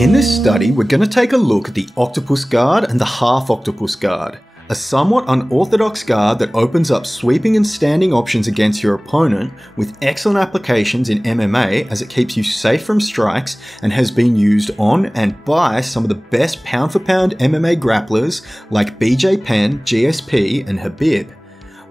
In this study, we're going to take a look at the octopus guard and the half octopus guard, a somewhat unorthodox guard that opens up sweeping and standing options against your opponent with excellent applications in MMA as it keeps you safe from strikes and has been used on and by some of the best pound for pound MMA grapplers like BJ Penn, GSP, and Khabib.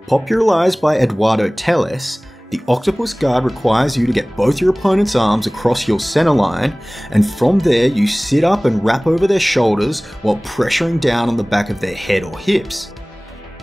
Popularized by Eduardo Telles, the octopus guard requires you to get both your opponent's arms across your center line, and from there you sit up and wrap over their shoulders while pressuring down on the back of their head or hips.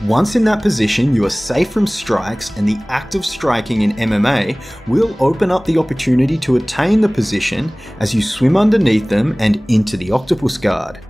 Once in that position, you are safe from strikes, and the act of striking in MMA will open up the opportunity to attain the position as you swim underneath them and into the octopus guard.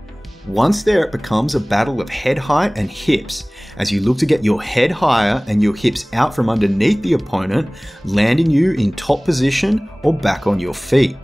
Once there, it becomes a battle of head height and hips as you look to get your head higher and your hips out from underneath the opponent, landing you in top position or back on your feet.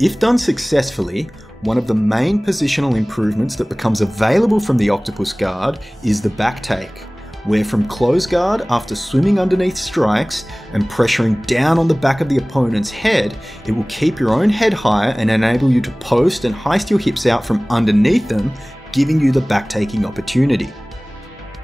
If done successfully, one of the main positional improvements that becomes available from the octopus guard is the back take where from close guard after swimming underneath strikes and pressuring down on the back of the opponent's head, it will keep your own head higher and enable you to post and heist your hips out from underneath them, giving you the back taking opportunity.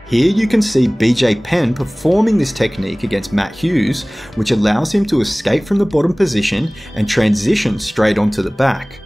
Here you can see BJ Penn performing this technique against Matt Hughes, which allows him to escape from the bottom position and transition straight onto the back.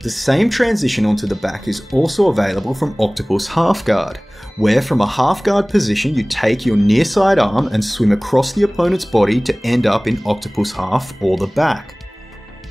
The same transition onto the back is also available from Octopus Half Guard, where from a half guard position you take your near side arm and swim across the opponent's body to end up in Octopus Half or the back.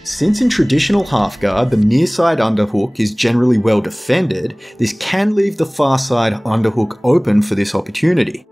Since in traditional half guard the near side underhook is generally well defended, this can leave the far side underhook open for this opportunity.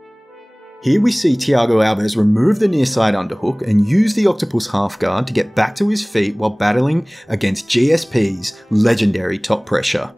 Here we see Thiago Alves remove the near side underhook and use the octopus half guard to get back to his feet while battling against GSP's legendary top pressure.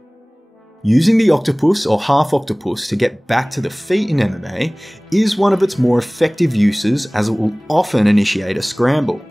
Using the octopus or half octopus to get back to the feet in MMA is one of its more effective uses as it will often initiate a scramble.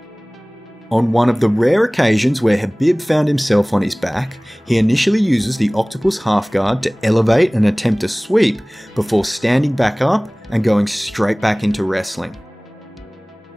On one of the rare occasions where Khabib found himself on his back, he initially uses the octopus half guard to elevate and attempt a sweep before standing back up and going straight back into wrestling.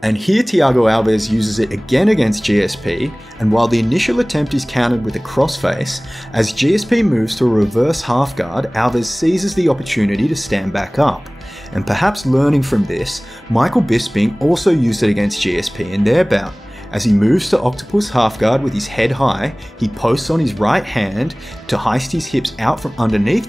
And here Thiago Alves uses it again against GSP, and while the initial attempt is countered with a crossface, as GSP moves to a reverse half guard, Alves seizes the opportunity to stand back up. And perhaps learning from this, Michael Bisping also used it against GSP in their bout, as he moves to Octopus half guard with his head high, he posts on his right hand to heist his hips out from underneath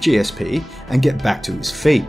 GSP and get back to his feet.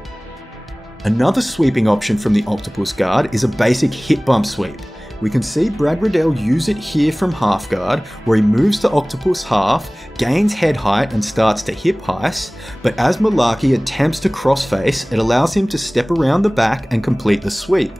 Another sweeping option from the Octopus guard is a basic hip bump sweep. We can see Brad Riddell use it here from half guard, where he moves to octopus half, gains head height and starts to hip heist, but as Mullarkey attempts to crossface, it allows him to step around the back and complete the sweep.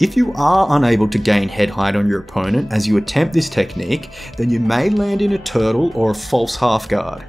If you are unable to gain head height on your opponent as you attempt this technique, then you may land in a turtle or a false half guard.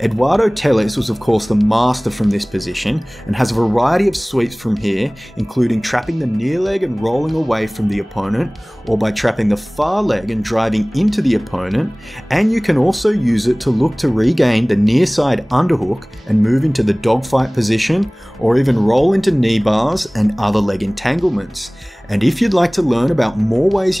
Eduardo Telles was of course the master from this position and has a variety of sweeps from here, including trapping the near leg and rolling away from the opponent, or by trapping the far leg and driving into the opponent, and you can also use it to look to regain the near side underhook and move into the dogfight position, or even roll into knee bars and other leg entanglements. And if you'd like to learn about more ways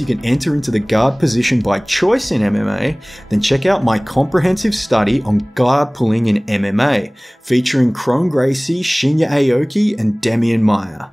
you can enter into the guard position by choice in MMA, then check out my comprehensive study on guard pulling in MMA, featuring Kron Gracie, Shinya Aoki, and Demian Maia.